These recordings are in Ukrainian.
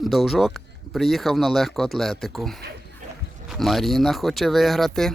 Довжок приїхав на легку атлетику. Маріна хоче виграти.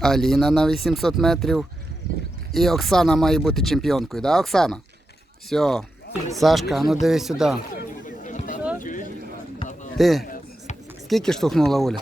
Аліна на 800 метрів. І Оксана має бути чемпіонкою, да, Оксана? Все. Сашка, ну дивись сюди. Ти скільки штовхнула Оля?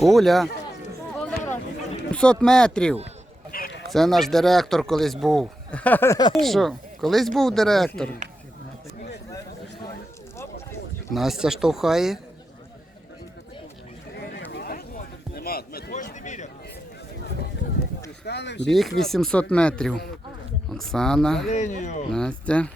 Оля. 700 метрів. Це наш директор колись був. Що? Колись був директор. Настя штовхає. Біг 800 метрів. Оксана, Лінію. Настя.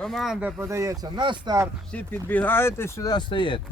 Команда подається на старт. Всі підбігаєте сюди стаєте.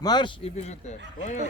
Марш і біжите. Поняли?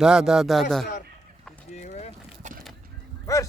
Да, да, да, На да. старт. Підбігли. Марш!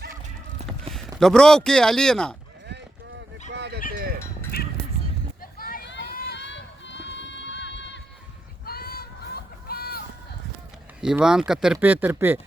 Добровки, Аліна. Іванка, терпи, терпи.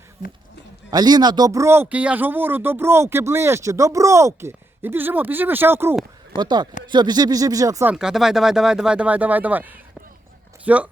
Аліна, добровки, я ж говорю, добровки ближче, добровки. І біжимо, біжимо ще округ. Отак. Все, біжи, біжи, біжи, Оксанка. Давай, давай, давай, давай, давай, давай, давай. Все,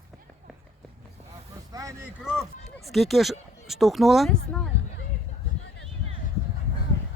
скільки ж штовхнула? Не знаю.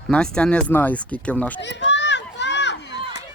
Настя не знає, скільки в нас.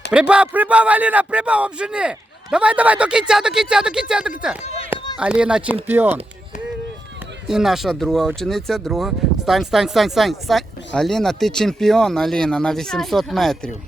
Прибав, прибав, Аліна, прибав, обжени. Давай, давай, до кінця, до кінця, до кінця, до кінця. Аліна чемпіон. І наша друга учениця, друга. Стань, стань, стань, стань, стань. Аліна, ти чемпіон, Аліна, на 800 метрів.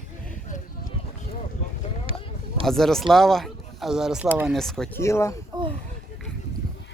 А Зарослава, а Зарослава не схотіла.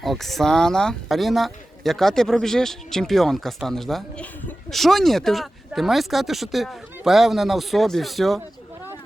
Оксана. Аліна, яка ти пробіжиш? Чемпіонка станеш, так? Да? Що ні? Ти, ж- ти маєш сказати, що ти впевнена в собі, все.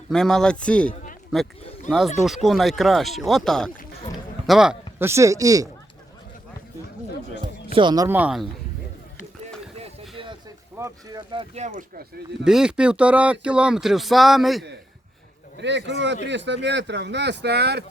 Ми молодці. Ми, нас душку найкращі. Отак. Давай, лише і. Все, нормально. 11 хлопців і одна дівчинка серед нас. Біг півтора кілометрів самий. Три круга 300 метрів. На старт.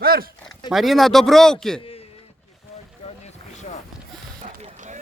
Марш! Маріна Добровки.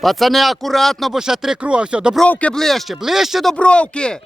Пацани, акуратно, бо ще три круга. Все, Добровки ближче, ближче Добровки.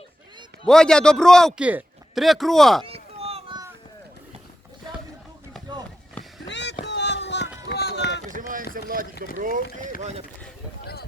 Бодя, Добровки. Три круга.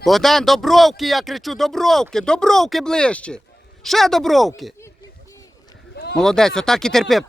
Богдан, Добровки, я кричу, Добровки, Добровки ближче. Ще Добровки. Молодець, отак і терпи.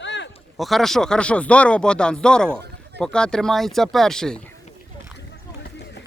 О, хорошо, хорошо, здорово, Богдан, здорово. Поки тримається перший.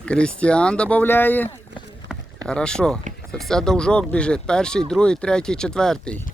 Крістіан додає. Хорошо. Це все довжок біжить. Перший, другий, третій, четвертий.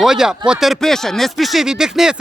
Водя, потерпи ще, не спіши, віддихни.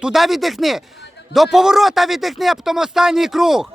Туди віддихни. До поворота віддихни, а потім останній круг.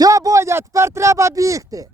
Все, Бодя, тепер треба бігти.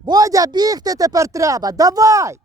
Бодя, бігти тепер треба. Давай.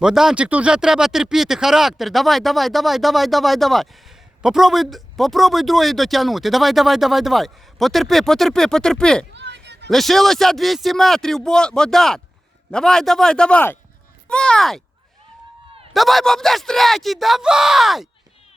Богданчик, тут вже треба терпіти характер. Давай, давай, давай, давай, давай, давай. Попробуй, попробуй другий дотягнути. Давай, давай, давай, давай. Потерпи, потерпи, потерпи. Лишилося 200 метрів, Бо- Богдан. Давай, давай, давай. Давай. Давай, бо будеш третій, давай.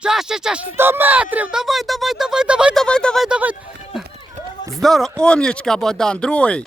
Чаще, чаще, 100 метрів. Давай, давай, давай, давай, давай, давай, давай. Здорово, умнічка, Богдан, другий.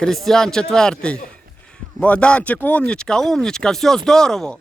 Крістіан четвертий. Богданчик, умнічка, умнічка, все здорово.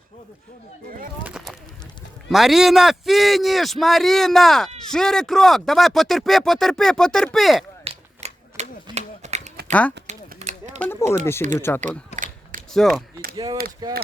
Маріна, фініш, Маріна! Ширий крок, давай, потерпи, потерпи, потерпи. А? Та Не були більше дівчат. Все, І дівчинка.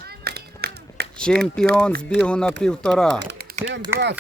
Чемпіон з бігу на півтора. 7-20.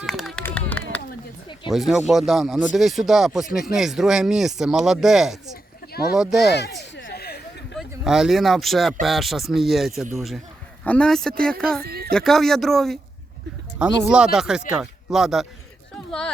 Вознюк Богдан. А ну дивись сюди, посміхнись, друге місце. Молодець. Молодець. Аліна взагалі перша сміється дуже. А Настя, ти яка? Яка в ядрові? А ну Влада хай скаже. Влада?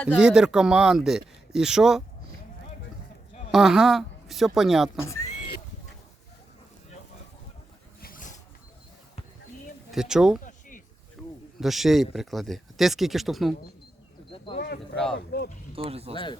лідер команди. І що? Ага, все понятно. Ти чув? До шиї приклади. А ти скільки штовхнув?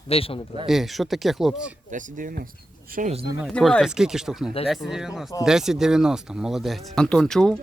Вийшов неправильно. Ей, що таке, хлопці? 10,90. Що ви знімаєте? Колька, скільки штовхнув? 10,90. 10,90, молодець. Антон чув?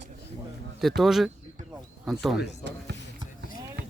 Ти теж? Антон.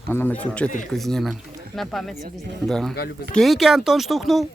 А ну ми цю вчительку знімемо. На пам'ять собі зніму. Да. Скільки Антон штовхнув?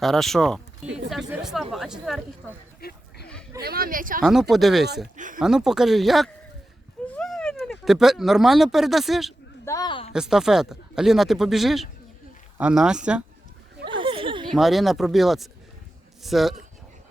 Хорошо. Це Ярослава, а четвертий хто? Нема м'яча. А ну подивися. А ну покажи, як. Ти пе- нормально передасиш? Да. Естафета. Аліна, ти побіжиш? А Настя? Маріна пробігла. Це, це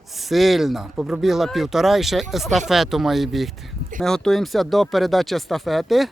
сильно. Пробігла півтора і ще естафету має бігти. Ми готуємося до передачі естафети.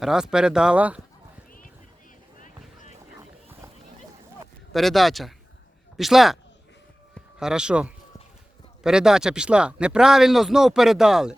Раз передала. Передача. Пішла. Хорошо. Передача пішла. Неправильно знову передали.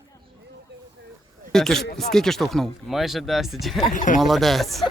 Скільки, ж- скільки штовхнув? Майже 10. Молодець.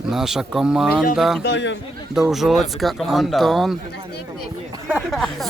Наша команда Довжоцька, Антон,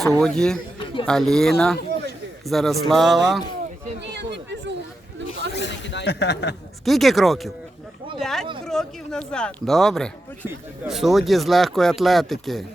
судді, Аліна, Зарослава. Скільки кроків? П'ять кроків назад. Добре. Судді з легкої атлетики.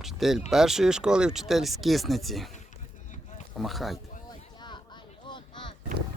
Вчитель першої школи, вчитель з кисниці. Помахайте.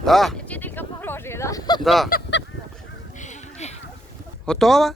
Так. Вчителька погрожує, так? Да. Готова?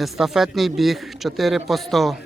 Естафетний біг 4 по 100.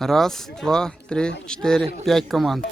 Раз, два, три, чотири, п'ять команд.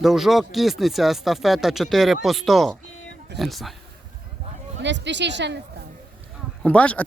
Довжок кисниця, естафета 4 по 100. Я не знаю. Не спішіть, ще не став. Бач, а...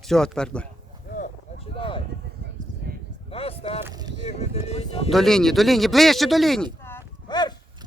Все, тепер. да. На старт, підбігли до лінії. До лінії, ближче до лінії.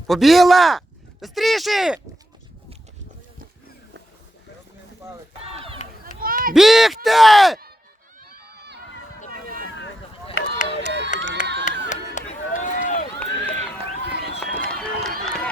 Побіла! Бистріше! Бігти!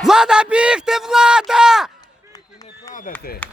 Влада, бігти, влада!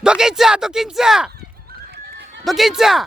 До кінця, до кінця! До кінця!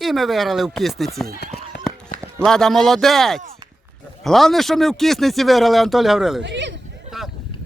І ми виграли в кисниці. Влада молодець! Головне, що ми в кисниці виграли, Анатолій Гаврилович.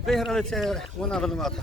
Виграли це вона винувата.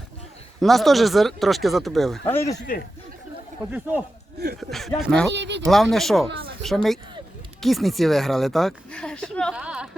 Нас теж за- трошки затопили. Але йди сюди. Ми, головне, що? Що ми кисниці виграли, так?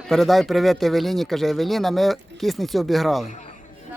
Передай привіт Евеліні, каже, Евеліна, ми кисницю обіграли.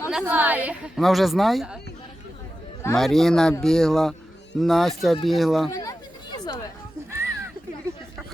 Вона знає. Вона вже знає? Маріна бігла, Настя бігла.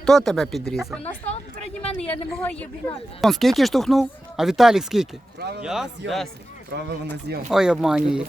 Хто тебе підрізав? Вона стала попереді мене, я не могла її обігнати. Он скільки штовхнув? А Віталік скільки? Я? 10. Правило на зйом. Ой, обманює.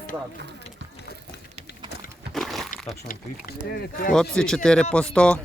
Хлопці 4 по 100.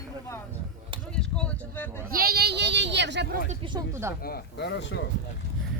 Є, є, є, є, є, вже просто пішов туди. Хорошо.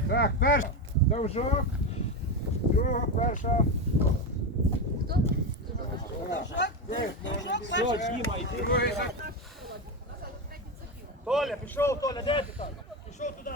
Так, перший довжок. Другого перша. Другий за Толя, пішов, Толя, де ти там? Пішов туди.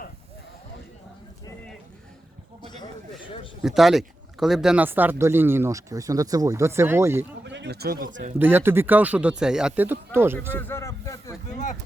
Віталік, коли буде на старт до лінії ножки, ось он до цевої, до цевої. Для чого до це? До- Я тобі кажу, що до цієї, а ти тут теж. Ви зараз будете збивати.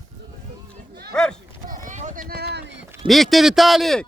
Перший. Бігти, Віталік!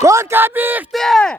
Конка бігти!